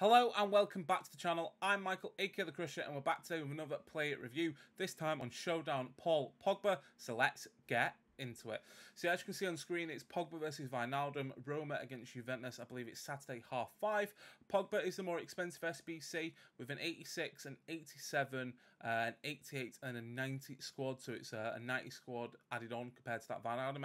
Hello and welcome back to the channel. I'm Michael, aka The Crusher, and we're back today with another Player review, this time on Showdown Paul Pogba. So let's get into it. So as you can see on screen, it's Pogba versus Wijnaldum, Roma against Juventus. I believe it's Saturday half five. Pogba is the more expensive SBC with an 86, an 87, uh, an 88, and a 90 squad. So it's a, a 90 squad added on compared to that Wijnaldum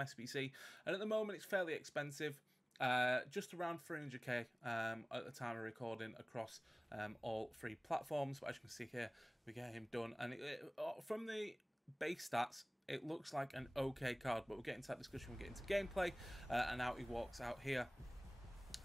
SBC. And at the moment, it's fairly expensive. Uh, just around 300k um, at the time of recording across um, all three platforms. But as you can see here, we get him done. And it, it, uh, from the base stats, it looks like an okay card. But we'll get into that discussion, we'll get into gameplay. Uh, and out he walks out here.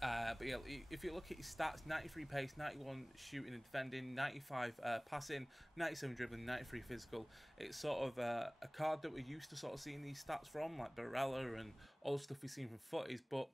Uh, but yeah, if you look at his stats, 93 pace, 91 shooting and defending, 95 uh, passing, 97 dribbling, 93 physical. It's sort of uh, a card that we're used to sort of seeing these stats from, like Barella and all the stuff we've seen from FUTTIES. But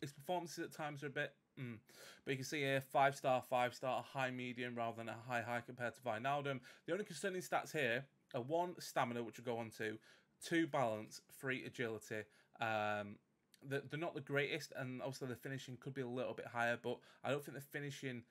his performances at times are a bit. Mm. But you can see here, five star, five star, high medium rather than a high high compared to Wijnaldum. The only concerning stats here are one stamina, which we'll go on to, two balance, three agility. Um, they're, they're not the greatest, and also the finishing could be a little bit higher, but I don't think the finishing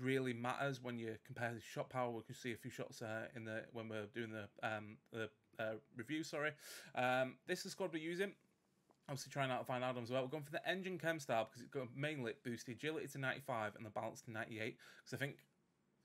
really matters when you compare the shot power. We can see a few shots uh, in the when we're doing the um, the uh, review. Sorry, um, this is the squad we're using obviously trying out Wijnaldum as well. We're going for the engine chem style because it's got mainly boost the agility to 95 and the balance to 98. Because I think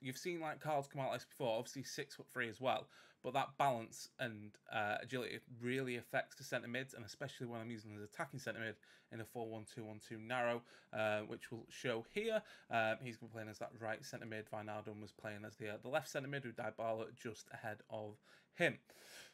you've seen like cards come out like this before, obviously six foot three as well, but that balance and uh, agility really affects the centre mids, and especially when I'm using as attacking centre mid in a 4-1-2-1-2 narrow, uh, which will show here. Um, he's going to be playing as that right centre mid. Wijnaldum was playing as the uh, the left centre mid with Dybala just ahead of him.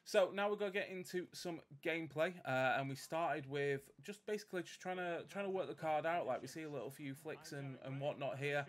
So now we're to get into some gameplay, uh, and we started with just basically just trying to trying to work the card out. Like we see a little few flicks and and whatnot here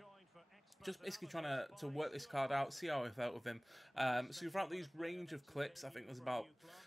just basically trying to, to work this card out, see how I felt with him. Um, so throughout these range of clips, I think there's about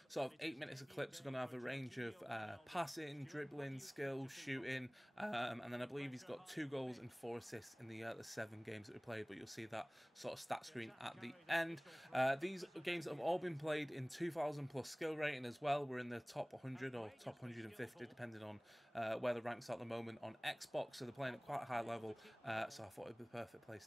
sort of eight minutes of clips We're going to have a range of uh, passing, dribbling, skills, shooting, um, and then I believe he's got two goals and four assists in the, uh, the seven games that we played, but you'll see that sort of stat screen at the end. Uh, these games have all been played in 2,000 plus skill rating as well. We're in the top 100 or top 150, depending on uh, where the ranks are at the moment on Xbox, so they're playing at quite a high level, uh, so I thought it would be the perfect place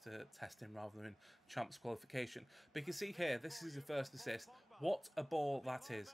to test him rather than champs qualification. But you can see here, this is the first assist. What a ball that is.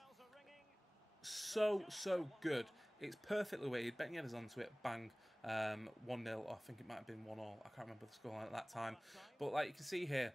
So, so good. It's perfectly weighted. Ben Yedder's onto it. Bang. Um, 1-0. I think it might have been 1-0. I can't remember the scoreline at that time. But like you can see here,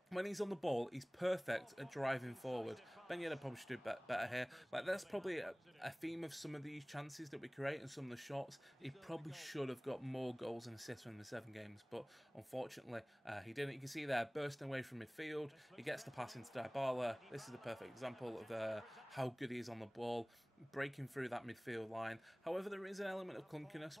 when he's on the ball, he's perfect at driving forward. Ben Yedder probably should do better here. Like that's probably a, theme of some of these chances that we create and some of the shots. He probably should have got more goals and assists from the seven games, but unfortunately uh, he didn't. You can see there bursting away from midfield. He gets the pass into Dybala. This is the perfect example of uh, how good he is on the ball, breaking through that midfield line. However, there is an element of clunkiness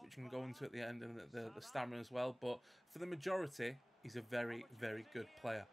which you can go into at the end and the, the, the stamina as well. But for the majority, he's a very, very good player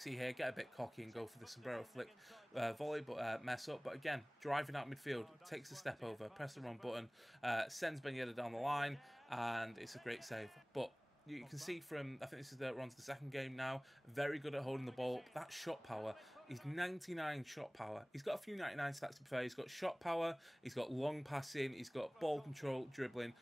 see here, get a bit cocky and go for the sombrero flick uh, volley, but uh, mess up. But again, driving out midfield, takes a step over, press the wrong button, uh, sends Ben Yedder down the line, and it's a great save. But you can see from, I think this is the, we're on to the second game now, very good at holding the ball. That shot power, he's 99 shot power. He's got a few 99 stats to be fair. He's got shot power, he's got long passing, he's got ball control, dribbling,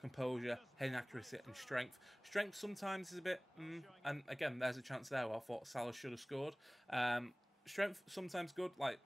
composure, heading accuracy, and strength. Strength sometimes is a bit, mm, and again, there's a chance there where I thought Salah should have scored. Um, strength sometimes good, like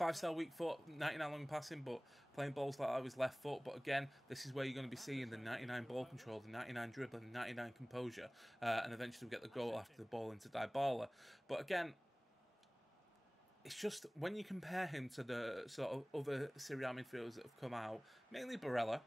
Five star weak foot, 99 long passing, but playing balls like that with left foot. But again, this is where you're going to be seeing the 99 ball control, the 99 dribbling, the 99 composure, uh, and eventually we get the goal after the ball into Dybala. But again, it's just when you compare him to the sort of other Serie A midfielders that have come out, mainly Barella.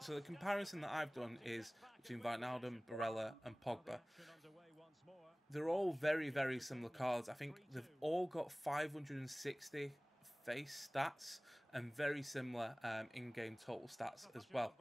So the comparison that I've done is between Wijnaldum, Barella, and Pogba. They're all very, very similar cards. I think they've all got 560 face stats and very similar um, in-game total stats as well.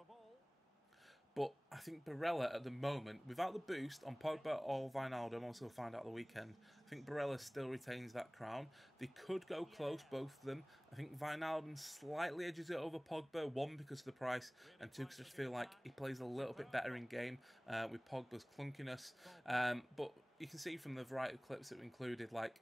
But I think Barella at the moment, without the boost on Pogba or Wijnaldum, also find out the weekend, I think Barella still retains that crown. They could go close, both of them. I think Wijnaldum slightly edges it over Pogba, one because of the price, and two because I just feel like he plays a little bit better in game uh, with Pogba's clunkiness. Um, but you can see from the variety of clips that we included, like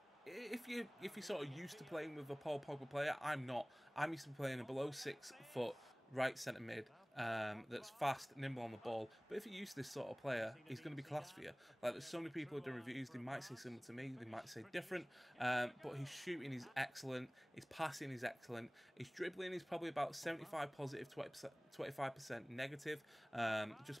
if you if you're sort of used to playing with a Paul Pogba player, I'm not. I'm used to playing a below six foot right centre mid um, that's fast, nimble on the ball. But if you use this sort of player, he's going to be class for you. Like there's so many people who do reviews, they might say similar to me, they might say different, um, but his shooting is excellent, his passing is excellent, his dribbling is probably about 75 positive, 20%, 25% negative, um, just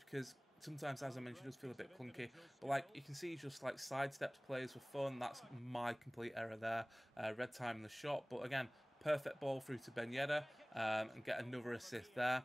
because sometimes, as I mentioned, does feel a bit clunky. But like you can see, he's just like sidesteps players for fun. That's my complete error there. Uh, red time in the shot, but again, perfect ball through to Ben Yedder um, and get another assist there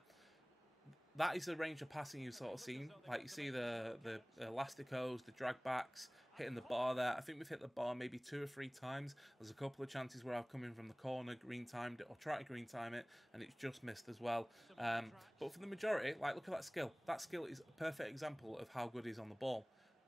that is the range of passing you've sort of seen. Like you see the the elasticos, the drag backs, hitting the bar there. I think we've hit the bar maybe two or three times. There's a couple of chances where I've come in from the corner, green timed it, or tried to green time it, and it's just missed as well. Um, but for the majority, like look at that skill. That skill is a perfect example of how good he's on the ball.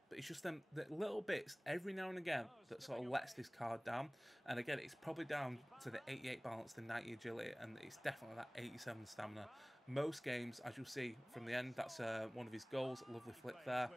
But it's just them the little bits every now and again that sort of lets this card down. And again, it's probably down to the 88 balance, the 90 agility, and it's definitely that 87 stamina. Most games, as you'll see from the end, that's uh, one of his goals. Lovely flip there.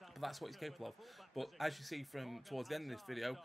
But that's what he's capable of. But as you see from towards the end of this video,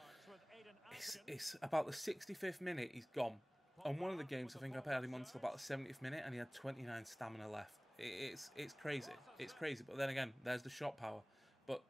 it's, it's about the 65th minute, he's gone. On one of the games, I think I played him until about the 70th minute, and he had 29 stamina left. It's it's crazy. It's crazy. But then again, there's the shot power. But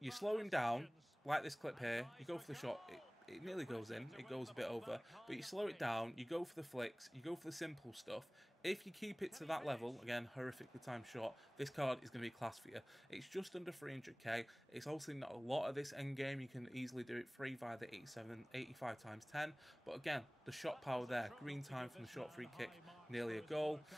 you slow him down, like this clip here. You go for the shot. It, it nearly goes in. It goes a bit over. But you slow it down. You go for the flicks. You go for the simple stuff. If you keep it to that level, again, horrifically timed shot, this card is going to be class for you. It's just under 300k. It's also not a lot of this end game. You can easily do it free via the 87, 85 times 10. But again, the shot power there, green time from the short free kick, nearly a goal.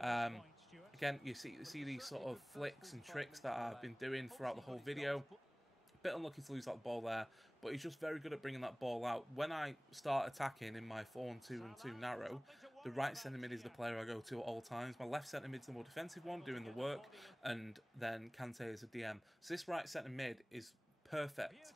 Um, again, you see, you see these sort of flicks and tricks that I've been doing throughout the whole video. Bit unlucky to lose that ball there, but he's just very good at bringing that ball out. When I start attacking in my 4 and 2 and 2 narrow, the right centre mid is the player I go to at all times. My left centre mid is the more defensive one, doing the work, and then Kante is a DM. So this right centre mid is perfect.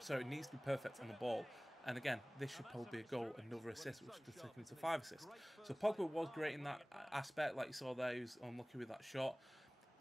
So it needs to be perfect on the ball. And again, this should probably be a goal, another assist, which could take him to five assists. So Pogba was great in that aspect, like you saw there, he was unlucky with that shot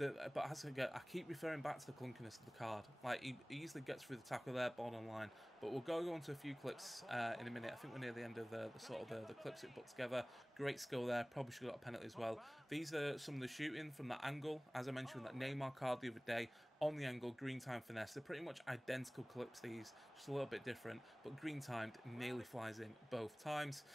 the, but as I get, I keep referring back to the clunkiness of the card. Like he, easily gets through the tackle there, ball online. But we'll go, go on to a few clips uh, in a minute. I think we're near the end of the, the sort of the, the clips it put together. Great skill there. Probably should have got a penalty as well. These are some of the shooting from that angle. As I mentioned, that Neymar card the other day on the angle, green time finesse. They're pretty much identical clips. These just a little bit different, but green timed nearly flies in both times.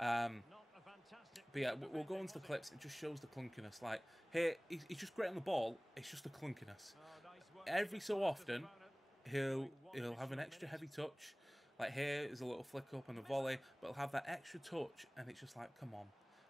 Um, but yeah, we'll go on to the clips. It just shows the clunkiness. Like here, he's just great on the ball. It's just the clunkiness. Every so often, he'll he'll have an extra heavy touch. Like here is a little flick up and a volley, but he'll have that extra touch, and it's just like, come on.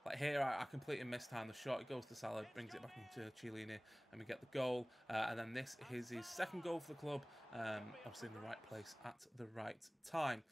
Like here, I, I completely missed time the shot. It goes to Salah, brings it back into Chiellini, and we get the goal. Uh, and then this is his second goal for the club. Um, obviously in the right place at the right time.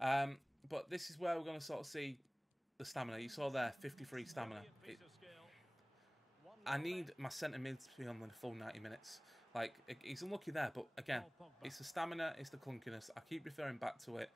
Um, but this is where we're going to sort of see the stamina. You saw there, 53 stamina. It, I need my centre mid to be on the full 90 minutes. Like, he's unlucky there, but again, it's the stamina, it's the clunkiness. I keep referring back to it,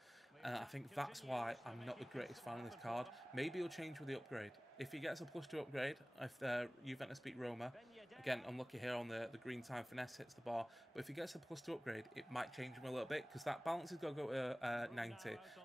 and I think that's why I'm not the greatest fan of this card. Maybe he'll change with the upgrade. If he gets a plus two upgrade, if uh, Juventus beat Roma, again, unlucky here on the, the green time finesse hits the bar. But if he gets a plus two upgrade, it might change him a little bit because that balance is going to go to uh, 90.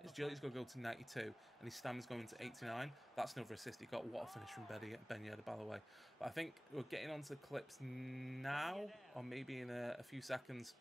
His agility's going to go to 92, and his stamina's going to 89. That's another assist. He got what a finish from Ben Yedder, by the way. But I think we're getting onto the clips now, or maybe in a, a few seconds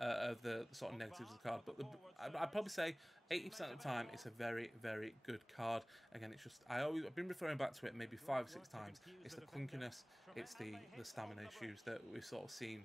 uh, of the, sort of negatives of the card. But the, I, would probably say 80% of the time it's a very, very good card. Again, it's just, I always, I've been referring back to it maybe five or six times. It's the clunkiness, it's the, the stamina issues that we've sort of seen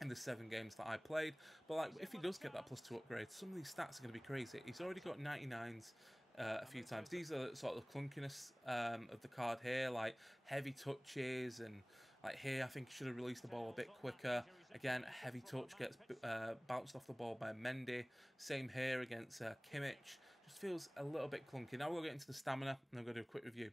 in the seven games that I played. But like, if he does get that plus two upgrade, some of these stats are going to be crazy. He's already got 99s. Uh, a few times. These are sort of the clunkiness um, of the card here, like heavy touches and like here, I think he should have released the ball a bit quicker. Again, heavy touch gets uh, bounced off the ball by Mendy. Same here against uh, Kimmich. Just feels a little bit clunky. Now we'll get into the stamina and I'm going to do a quick review.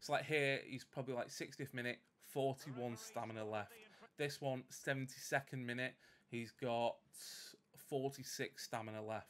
So like here, he's probably like 60th minute, 41 stamina left. This one, 72nd minute, he's got 46 stamina left.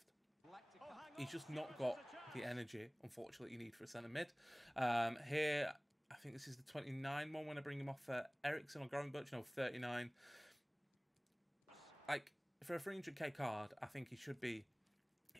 He's just not got the energy, unfortunately, you need for a centre mid. Um, here, I think this is the 29 one when I bring him off for Eriksen or Gravenberch. No, 39. Like, for a 300k card, I think he should be,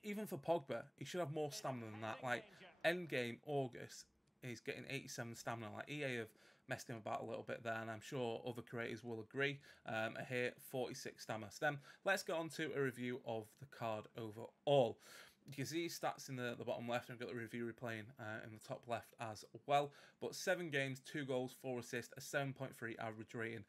even for Pogba, he should have more stamina than that. Like, end game, August, he's getting 87 stamina. Like, EA have messed him about a little bit there, and I'm sure other creators will agree. Um, here, 46 stamina stem. Let's get on to a review of the card overall. You can see stats in the, the bottom left, and I've got the review replaying uh, in the top left as well. But seven games, two goals, four assists, a 7.3 average rating.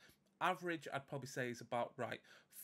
Average, I'd probably say, is about right.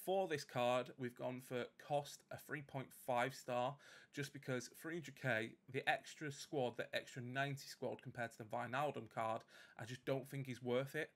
For this card, we've gone for cost a 3.5 star, just because 300k, the extra squad, the extra 90 squad compared to the Wijnaldum card, I just don't think he's worth it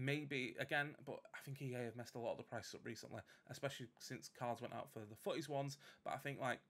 maybe again, but I think EA have messed a lot of the prices up recently, especially since cards went out for the FUTTIES ones. But I think like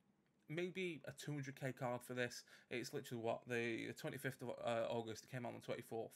maybe a 200k card for this. It's literally what the 25th of uh, August. It came out on the 24th.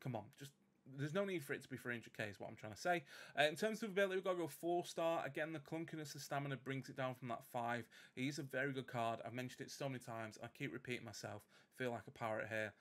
Come on, just there's no need for it to be 300k is what I'm trying to say. Uh, in terms of ability, we've got to go four star. Again, the clunkiness of stamina brings it down from that five. He's a very good card. I've mentioned it so many times. I keep repeating myself. Feel like a parrot here.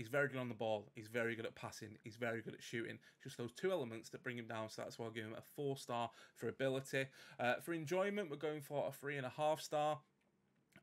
He's very good on the ball. He's very good at passing. He's very good at shooting. Just those two elements that bring him down. So that's why I'll give him a four star for ability. Uh, for enjoyment, we're going for a three and a half star.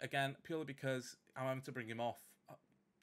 Again, purely because I'm having to bring him off uh,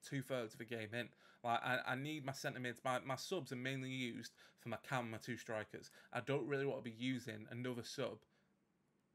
two thirds of the game in. Like I, I need my centre mids. My, my subs are mainly used for my cam, my two strikers. I don't really want to be using another sub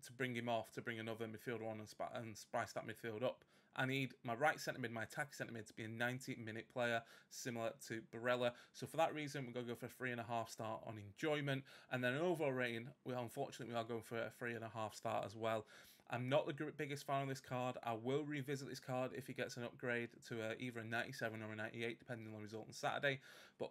to bring him off to bring another midfielder on and, sp- and spice that midfield up. I need my right centre mid, my attack centre mid to be a 90 minute player, similar to Barella. So for that reason, we're going to go for a three and a half star on enjoyment. And then an overall rating, we unfortunately we are going for a three and a half star as well. I'm not the biggest fan of this card. I will revisit this card if he gets an upgrade to a, either a 97 or a 98, depending on the result on Saturday. But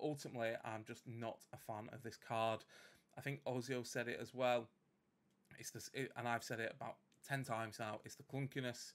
ultimately, I'm just not a fan of this card. I think Ozio said it as well. It's this, it, and I've said it about 10 times now. It's the clunkiness,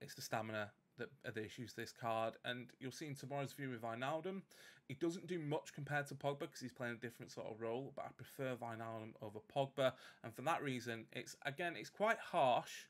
it's the stamina that are the issues this card. And you'll see in tomorrow's view with Wijnaldum, he doesn't do much compared to Pogba because he's playing a different sort of role. But I prefer Wijnaldum over Pogba, and for that reason, it's again it's quite harsh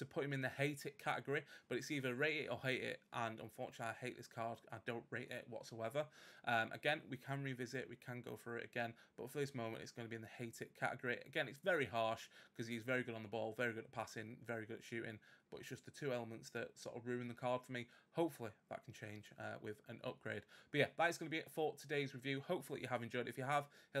to put him in the hate it category, but it's either rate it or hate it. And unfortunately, I hate this card. I don't rate it whatsoever. Um, again, we can revisit, we can go through it again, but for this moment, it's going to be in the hate it category. Again, it's very harsh because he's very good on the ball, very good at passing, very good at shooting, but it's just the two elements that sort of ruin the card for me. Hopefully, that can change uh, with an upgrade. But yeah, that is going to be it for today's review. Hopefully, you have enjoyed it. If you have, hit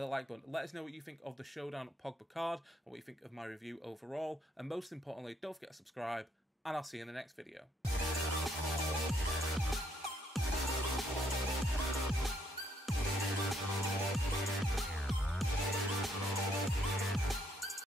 the like button. Let us know what you think of the Showdown Pogba card and what you think of my review overall. And most importantly, don't forget to subscribe, and I'll see you in the next video.